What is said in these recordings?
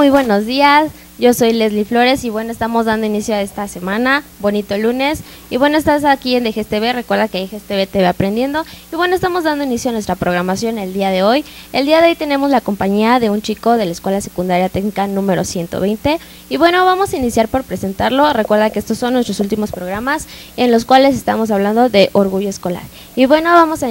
muy buenos días. Yo soy Leslie Flores y bueno, estamos dando inicio a esta semana, bonito lunes. Y bueno, estás aquí en DGSTV, recuerda que DGSTV te ve aprendiendo. Y bueno, estamos dando inicio a nuestra programación el día de hoy. El día de hoy tenemos la compañía de un chico de la Escuela Secundaria Técnica número 120. Y bueno, vamos a iniciar por presentarlo. Recuerda que estos son nuestros últimos programas en los cuales estamos hablando de orgullo escolar. Y bueno, vamos a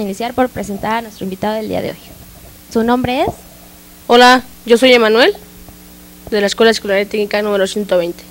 iniciar por presentar a nuestro invitado del día de hoy. ¿Su nombre es? Hola, yo soy Emanuel de la Escuela Escolar Técnica número 120.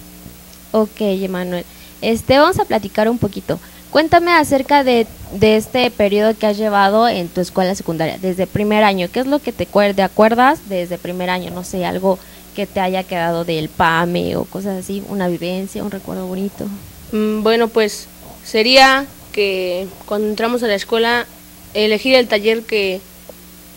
Ok, Emanuel. Este, vamos a platicar un poquito. Cuéntame acerca de, de, este periodo que has llevado en tu escuela secundaria, desde primer año. ¿Qué es lo que te, te acuerdas desde primer año? No sé, algo que te haya quedado del PAME o cosas así, una vivencia, un recuerdo bonito. Mm, bueno, pues sería que cuando entramos a la escuela, elegir el taller que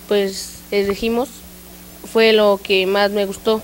pues elegimos fue lo que más me gustó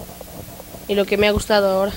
y lo que me ha gustado ahora.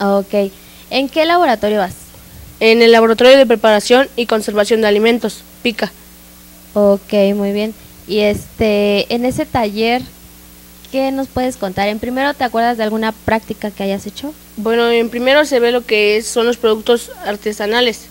Ok. ¿En qué laboratorio vas? En el laboratorio de preparación y conservación de alimentos, PICA. Ok, muy bien. Y este, en ese taller, ¿qué nos puedes contar? En primero, ¿te acuerdas de alguna práctica que hayas hecho? Bueno, en primero se ve lo que son los productos artesanales.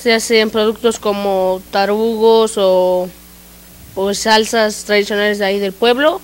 Se hacen productos como tarugos o, o salsas tradicionales de ahí del pueblo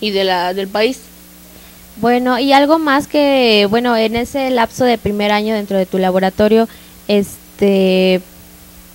y de la, del país. Bueno, y algo más que, bueno, en ese lapso de primer año dentro de tu laboratorio, este,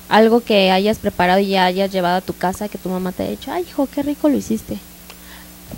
algo que hayas preparado y ya hayas llevado a tu casa, que tu mamá te haya dicho, ay, hijo, qué rico lo hiciste.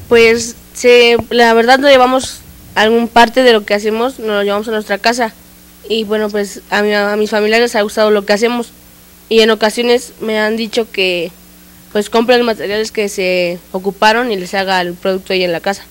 Pues, se, la verdad no llevamos algún parte de lo que hacemos, nos lo llevamos a nuestra casa. Y bueno, pues a, mi, a mis familiares les ha gustado lo que hacemos. Y en ocasiones me han dicho que pues compren los materiales que se ocuparon y les haga el producto ahí en la casa.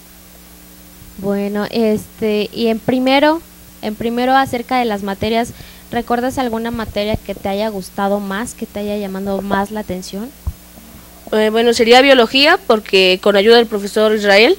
Bueno, este, y en primero, en primero acerca de las materias, ¿recuerdas alguna materia que te haya gustado más, que te haya llamado más la atención? Eh, bueno, sería biología, porque con ayuda del profesor Israel,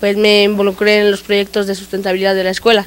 pues me involucré en los proyectos de sustentabilidad de la escuela.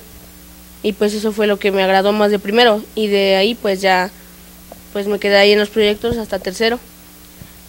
Y pues eso fue lo que me agradó más de primero. Y de ahí pues ya, pues me quedé ahí en los proyectos hasta tercero.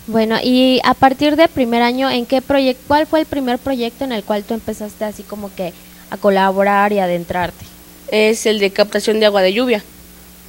Bueno, y a partir de primer año, ¿en qué proyecto, cuál fue el primer proyecto en el cual tú empezaste así como que a colaborar y adentrarte? Es el de captación de agua de lluvia.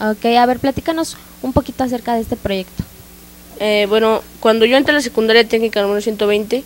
Ok, a ver, platícanos un poquito acerca de este proyecto. Eh, bueno, cuando yo entré a la secundaria técnica número 120,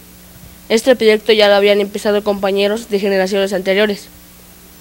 este proyecto ya lo habían empezado compañeros de generaciones anteriores.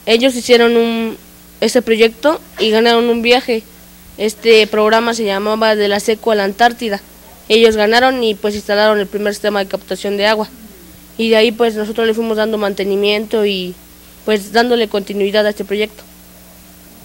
Ellos hicieron un, este proyecto y ganaron un viaje. Este programa se llamaba De la Seco a la Antártida ellos ganaron y pues instalaron el primer sistema de captación de agua. Y de ahí pues nosotros le fuimos dando mantenimiento y pues dándole continuidad a este proyecto.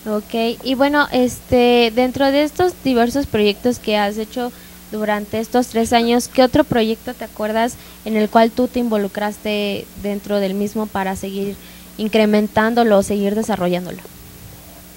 Ok, y bueno, este, dentro de estos diversos proyectos que has hecho durante estos tres años, ¿qué otro proyecto te acuerdas en el cual tú te involucraste dentro del mismo para seguir incrementándolo o seguir desarrollándolo?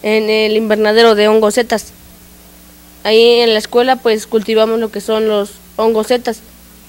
En el invernadero de hongosetas. Ahí en la escuela pues cultivamos lo que son los hongos setas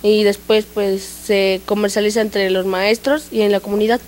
y después pues se comercializa entre los maestros y en la comunidad.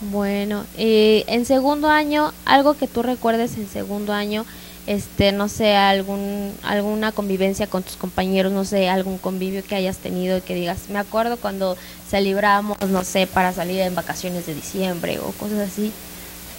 Bueno, y en segundo año, algo que tú recuerdes en segundo año, este, no sé, algún, alguna convivencia con tus compañeros, no sé, algún convivio que hayas tenido y que digas, me acuerdo cuando celebramos, no sé, para salir en vacaciones de diciembre o cosas así,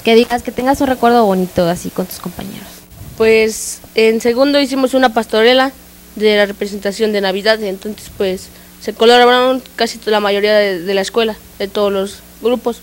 que digas que tengas un recuerdo bonito así con tus compañeros. Pues en segundo hicimos una pastorela de la representación de Navidad, entonces pues se colaboraron casi la mayoría de, la escuela, de todos los grupos.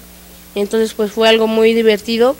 Entonces pues fue algo muy divertido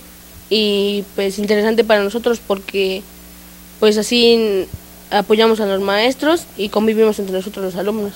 y pues interesante para nosotros porque pues así apoyamos a los maestros y convivimos entre nosotros los alumnos.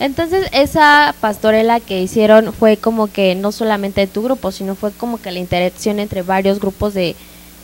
Entonces esa pastorela que hicieron fue como que no solamente de tu grupo, sino fue como que la interacción entre varios grupos de,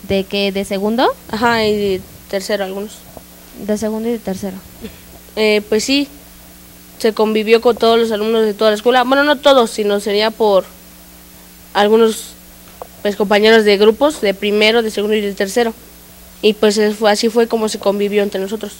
¿De qué? ¿De segundo? Ajá, y de tercero algunos. De segundo y de tercero. Eh, pues sí, se convivió con todos los alumnos de toda la escuela. Bueno, no todos, sino sería por algunos pues compañeros de grupos, de primero, de segundo y de tercero. Y pues fue, así fue como se convivió entre nosotros.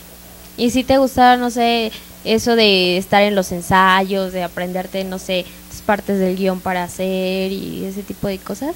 ¿Y si te gustaba, no sé, eso de estar en los ensayos, de aprenderte, no sé, partes del guion para hacer y ese tipo de cosas?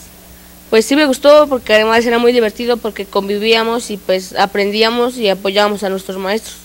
Pues sí me gustó porque además era muy divertido porque convivíamos y pues aprendíamos y apoyábamos a nuestros maestros.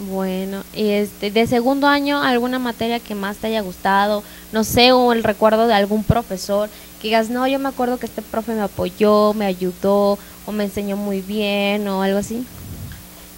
Bueno, y este, de segundo año, ¿alguna materia que más te haya gustado? No sé, o el recuerdo de algún profesor que digas, no, yo me acuerdo que este profe me apoyó, me ayudó, o me enseñó muy bien, o algo así.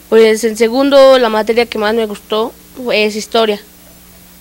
Pues en segundo, la materia que más me gustó es historia.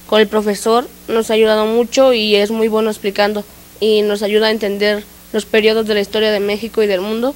Con el profesor nos ha ayudado mucho y es muy bueno explicando y nos ayuda a entender los periodos de la historia de México y del mundo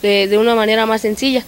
de, de una manera más sencilla.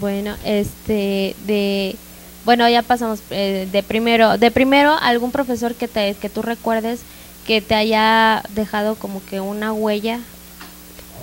Bueno, este, de, bueno, ya pasamos eh, de primero, de primero algún profesor que te, que tú recuerdes que te haya dejado como que una huella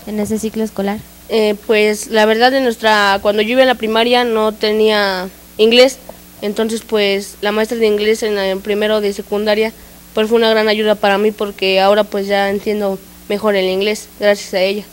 en ese ciclo escolar. Eh, pues la verdad de nuestra, cuando yo iba a la primaria no tenía inglés, entonces pues la maestra de inglés en el primero de secundaria pues fue una gran ayuda para mí porque ahora pues ya entiendo mejor el inglés gracias a ella.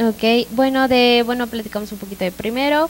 Ok, bueno, de bueno platicamos un poquito de primero,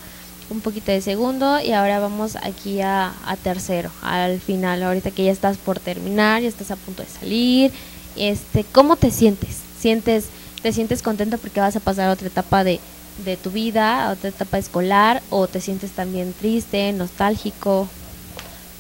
un poquito de segundo y ahora vamos aquí a, a tercero, al final, ahorita que ya estás por terminar, ya estás a punto de salir, este, ¿cómo te sientes? ¿Sientes, te sientes contento porque vas a pasar a otra etapa de, de tu vida, a otra etapa escolar, o te sientes también triste, nostálgico?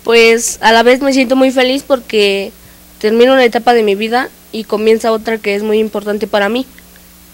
Pues a la vez me siento muy feliz porque termino una etapa de mi vida y comienza otra que es muy importante para mí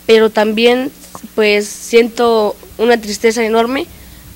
pero también pues siento una tristeza enorme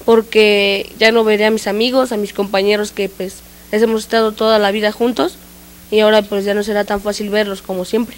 porque ya no veré a mis amigos, a mis compañeros que pues les hemos estado toda la vida juntos y ahora pues ya no será tan fácil verlos como siempre.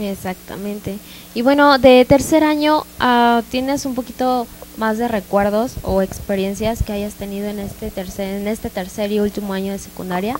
Exactamente. Y bueno, de tercer año, uh, ¿tienes un poquito más de recuerdos o experiencias que hayas tenido en este tercer, en este tercer y último año de secundaria?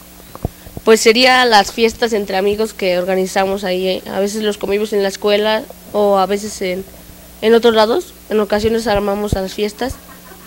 Pues sería las fiestas entre amigos que organizamos ahí, eh, a veces los convivios en la escuela o a veces en, en otros lados, en ocasiones armamos las fiestas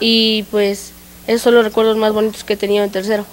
y pues esos son los recuerdos más bonitos que he tenido en tercero.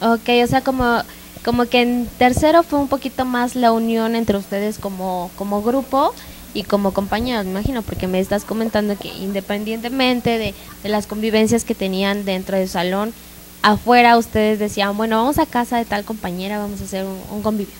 Ok, o sea, como, como que en tercero fue un poquito más la unión entre ustedes como, como grupo y como compañeros, me imagino, porque me estás comentando que independientemente de, de las convivencias que tenían dentro del salón, afuera ustedes decían, bueno, vamos a casa de tal compañera, vamos a hacer un, convivio.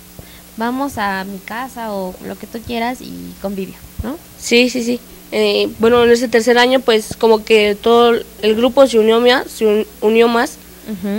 Vamos a mi casa o lo que tú quieras y convivio, ¿no? Sí, sí, sí. Eh, bueno, en ese tercer año, pues como que todo el grupo se unió más, se unió más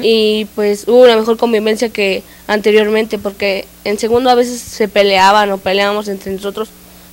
y pues hubo una mejor convivencia que anteriormente, porque en segundo a veces se peleaban o peleábamos entre nosotros,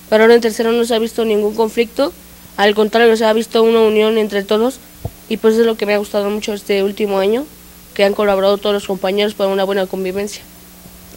pero ahora en tercero no se ha visto ningún conflicto, al contrario, se ha visto una unión entre todos y pues es lo que me ha gustado mucho este último año, que han colaborado todos los compañeros para una buena convivencia.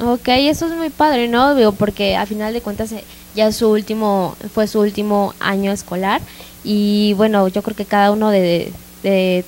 Ok, eso es muy padre, ¿no? Digo, porque a final de cuentas eh, ya su último, fue su último año escolar y bueno, yo creo que cada uno de, de,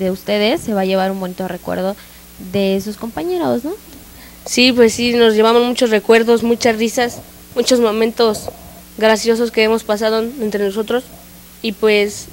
de ustedes se va a llevar un bonito recuerdo de sus compañeros, ¿no? Sí, pues sí, nos llevamos muchos recuerdos, muchas risas, muchos momentos graciosos que hemos pasado entre nosotros y pues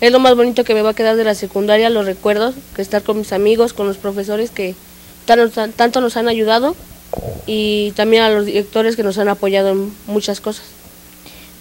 es lo más bonito que me va a quedar de la secundaria, los recuerdos, que estar con mis amigos, con los profesores que tanto nos han ayudado y también a los directores que nos han apoyado en muchas cosas.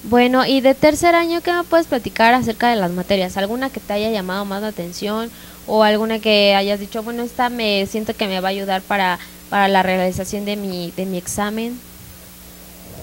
Bueno, y de tercer año, ¿qué me puedes platicar acerca de las materias? ¿Alguna que te haya llamado más la atención o alguna que hayas dicho, bueno, esta me siento que me va a ayudar para, para la realización de mi, de mi examen?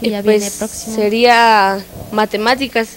Que ya pues viene próximo. Sería matemáticas,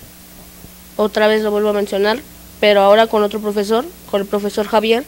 otra vez lo vuelvo a mencionar, pero ahora con otro profesor, con el profesor Javier,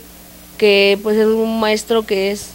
que pues es un maestro que es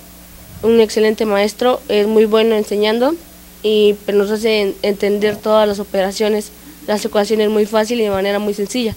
un excelente maestro, es muy bueno enseñando y pues, nos hace entender todas las operaciones, las ecuaciones muy fácil y de manera muy sencilla.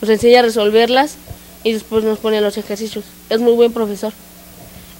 Nos enseña a resolverlas y después nos pone los ejercicios. Es muy buen profesor.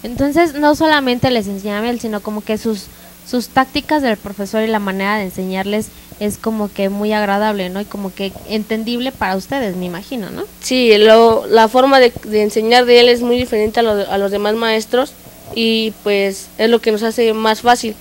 Entonces no solamente les enseña a él, sino como que sus, sus tácticas del profesor y la manera de enseñarles es como que muy agradable, ¿no? Y como que entendible para ustedes, me imagino, ¿no? Sí, lo, la forma de, enseñar de él es muy diferente a, a, los demás maestros y pues es lo que nos hace más fácil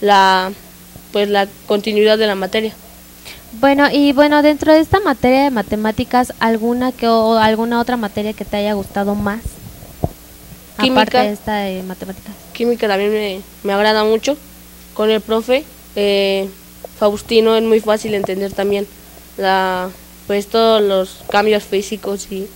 la pues la continuidad de la materia. Bueno, y bueno, dentro de esta materia de matemáticas, ¿alguna que o alguna otra materia que te haya gustado más? Química. Aparte de esta de matemáticas. Química también me, me agrada mucho con el profe. Eh, Faustino es muy fácil entender también la pues todos los cambios físicos y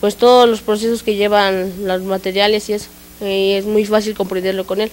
pues todos los procesos que llevan los materiales y eso y es muy fácil comprenderlo con él.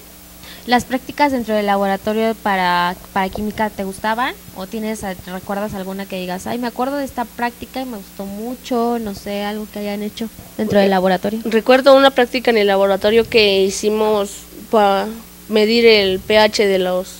¿Las prácticas dentro del laboratorio para, para química te gustaban? ¿O tienes, recuerdas alguna que digas, ay, me acuerdo de esta práctica y me gustó mucho, no sé, algo que hayan hecho dentro del laboratorio? Recuerdo una práctica en el laboratorio que hicimos para medir el pH de los,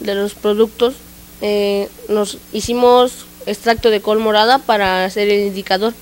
de los productos. Eh, nos hicimos extracto de col morada para hacer el indicador.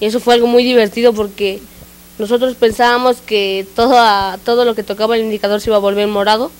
Y eso fue algo muy divertido porque nosotros pensábamos que todo, todo lo que tocaba el indicador se iba a volver morado,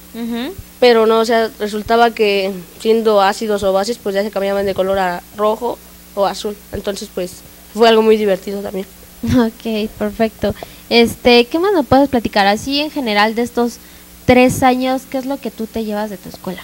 pero no, o sea, resultaba que siendo ácidos o bases, pues ya se cambiaban de color a rojo o azul. Entonces, pues fue algo muy divertido también. Ok, perfecto. Este, ¿qué más nos puedes platicar así en general de estos tres años? ¿Qué es lo que tú te llevas de tu escuela?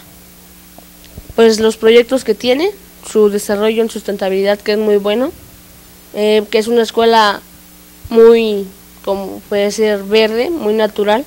Pues los proyectos que tiene, su desarrollo en sustentabilidad que es muy bueno, eh, que es una escuela muy como puede ser verde, muy natural,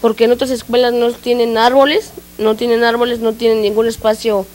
porque en otras escuelas no tienen árboles, no tienen árboles, no tienen ningún espacio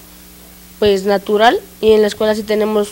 pues natural y en la escuela sí tenemos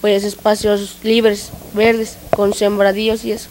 pues espacios libres, verdes, con sembradíos y eso.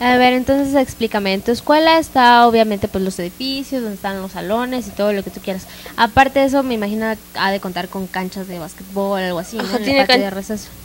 A ver, entonces explícame, en tu escuela está obviamente pues los edificios, donde están los salones y todo lo que tú quieras. Aparte de eso, me imagino ha de contar con canchas de básquetbol, algo así, tiene,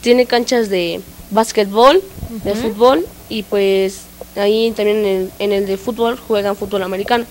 tiene canchas de básquetbol, de fútbol y pues ahí también en el, de fútbol juegan fútbol americano.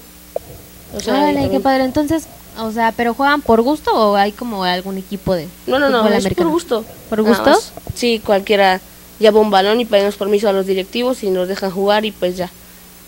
O sea, qué padre. Entonces, o sea, ¿pero juegan por gusto o hay como algún equipo de No, no, no, es por gusto. ¿Por gusto? Sí, cualquiera lleva un balón y pedimos permiso a los directivos y nos dejan jugar y pues ya,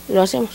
lo hacemos.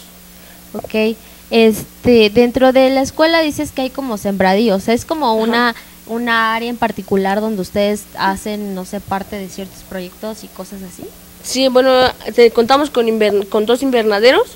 Ok, este, dentro de la escuela dices que hay como sembradíos, es como una, una área en particular donde ustedes hacen, no sé, parte de ciertos proyectos y cosas así. Sí, bueno, te contamos con, con dos invernaderos.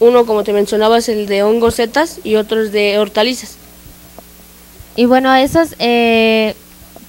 Uno, como te mencionaba, es el de hongos setas y otro es de hortalizas. Y bueno, esos eh,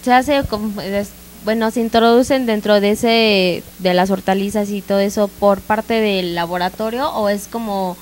se hace como, bueno, se introducen dentro de ese de las hortalizas y todo eso por parte del laboratorio o es como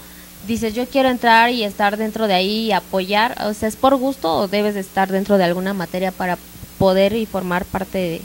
dices yo quiero entrar y estar dentro de ahí y apoyar, o sea, es por gusto o debes de estar dentro de alguna materia para poder y formar parte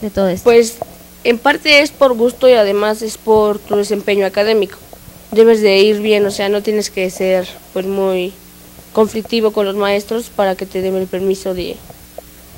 de, todo esto? Pues en parte es por gusto y además es por tu desempeño académico. Debes de ir bien, o sea, no tienes que ser pues muy conflictivo con los maestros para que te den el permiso de,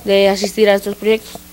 de asistir a estos proyectos.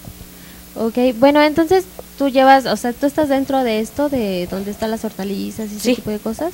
Ok, bueno, entonces tú llevas, o sea, tú estás dentro de esto, de donde están las hortalizas y ese tipo de cosas.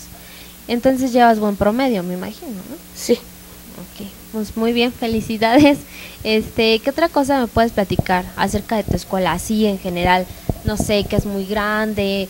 Entonces llevas buen promedio, me imagino, ¿no? Sí. Ok, pues muy bien, felicidades. Este, ¿qué otra cosa me puedes platicar acerca de tu escuela, así en general? No sé, que es muy grande,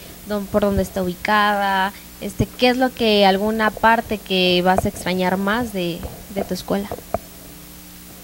por dónde está ubicada, este, ¿qué es lo que, alguna parte que vas a extrañar más de, de tu escuela?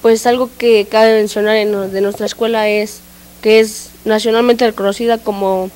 Pues algo que cabe mencionar en, de nuestra escuela es que es nacionalmente reconocida como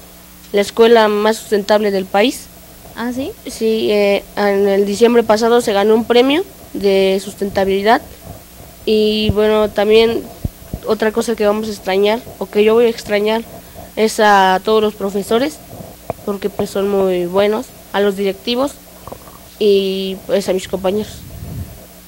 la escuela más sustentable del país. ¿Ah, sí? Sí, eh, en el diciembre pasado se ganó un premio de sustentabilidad y bueno, también otra cosa que vamos a extrañar, o que yo voy a extrañar, es a todos los profesores, porque pues son muy buenos, a los directivos y pues a mis compañeros.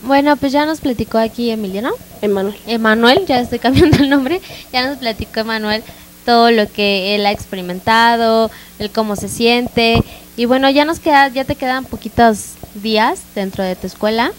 Bueno, pues ya nos platicó aquí Emiliano. Emanuel. Emanuel, ya estoy cambiando el nombre. Ya nos platicó Emanuel todo lo que él ha experimentado, el cómo se siente. Y bueno, ya nos queda, ya te quedan poquitos días dentro de tu escuela.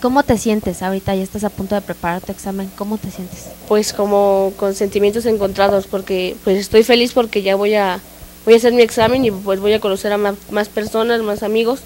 ¿Cómo te sientes ahorita? Ya estás a punto de preparar tu examen. ¿Cómo te sientes? Pues como con sentimientos encontrados, porque pues estoy feliz porque ya voy a voy a hacer mi examen y pues voy a conocer a más personas, más amigos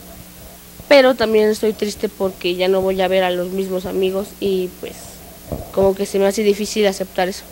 pero también estoy triste porque ya no voy a ver a los mismos amigos y pues como que se me hace difícil aceptar eso.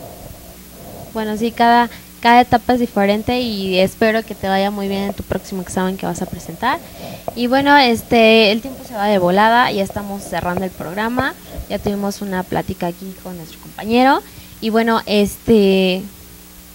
Bueno, sí, cada, cada etapa es diferente y espero que te vaya muy bien en tu próximo examen que vas a presentar. Y bueno, este el tiempo se va de volada, ya estamos cerrando el programa, ya tuvimos una plática aquí con nuestro compañero y bueno, este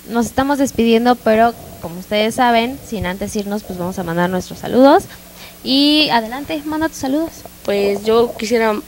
nos estamos despidiendo, pero como ustedes saben, sin antes irnos, pues vamos a mandar nuestros saludos. Y adelante, manda tus saludos. Pues yo quisiera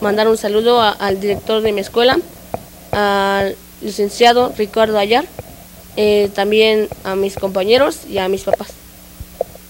mandar un saludo al director de mi escuela, al licenciado Ricardo Ayar, eh, también a mis compañeros y a mis papás.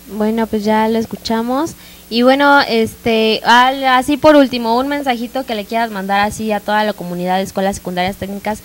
Bueno, pues ya lo escuchamos. Y bueno, este, así por último, un mensajito que le quieras mandar así a toda la comunidad de escuelas secundarias técnicas,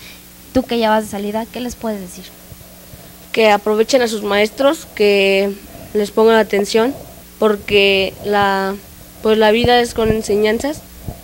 tú que ya vas de salida, ¿qué les puedes decir? Que aprovechen a sus maestros, que les pongan atención porque la, pues la vida es con enseñanzas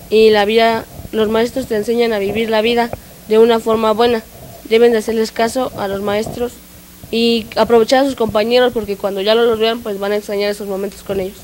y la vida, los maestros te enseñan a vivir la vida de una forma buena. Deben de hacerles caso a los maestros y aprovechar a sus compañeros porque cuando ya los vean pues van a extrañar esos momentos con ellos.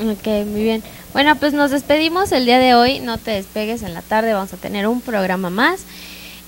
Ok, muy bien. Bueno, pues nos despedimos el día de hoy. No te despegues en la tarde, vamos a tener un programa más.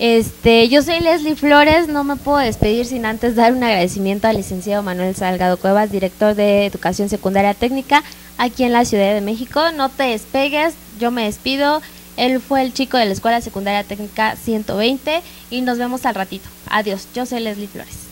Este, yo soy Leslie Flores, no me puedo despedir sin antes dar un agradecimiento al licenciado Manuel Salgado Cuevas, director de Educación Secundaria Técnica aquí en la Ciudad de México. No te despegues, yo me despido. Él fue el chico de la Escuela Secundaria Técnica 120 y nos vemos al ratito. Adiós, yo soy Leslie Flores.